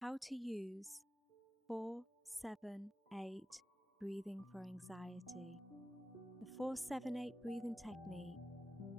how to use 478 breathing for anxiety. The 478 breathing technique,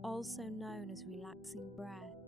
also known as relaxing breath,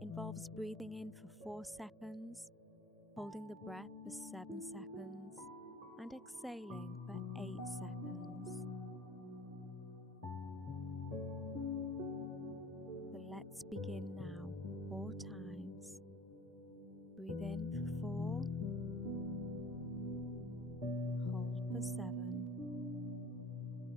involves breathing in for 4 seconds, holding the breath for 7 seconds, and exhaling for 8 seconds. So let's begin now,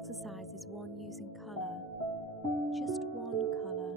exercise is one using colour, just one colour.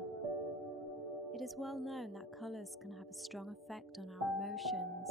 It is well known that colours can have a strong effect on our emotions,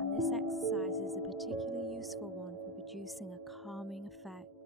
and this exercise is a particularly useful one for producing a calming effect.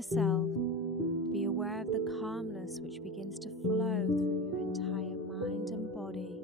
Yourself to be aware of the calmness which begins to flow through your entire mind and body.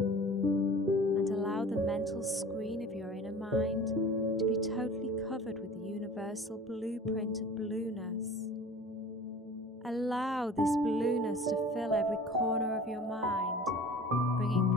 And allow the mental screen of your inner mind to be totally covered with the universal blueprint of blueness. Allow this blueness to fill every corner of your mind, bringing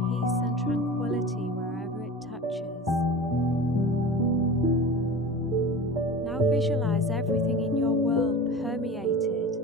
Now visualize everything in your world permeated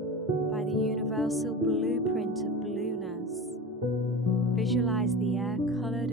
by the universal blueprint of blueness. Visualize the air colored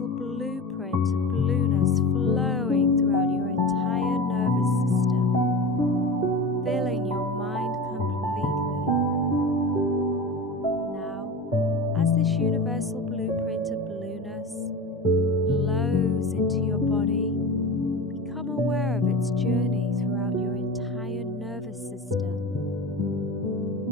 universal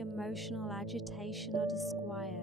emotional agitation or disquiet.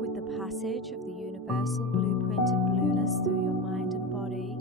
With the passage of the universal blueprint of blueness through your mind and body,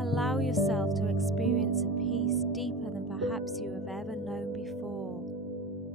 allow yourself to experience a peace deeper than perhaps you have ever known before,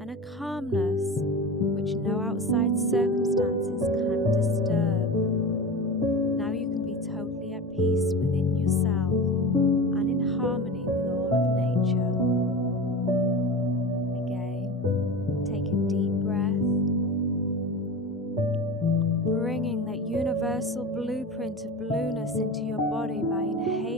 and a calmness which no outside circumstances can disturb. Now you can be totally at peace within.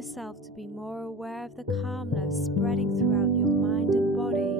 yourself to be more aware of the calmness spreading throughout your mind and body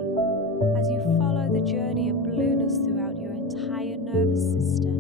as you follow the journey of blueness throughout your entire nervous system.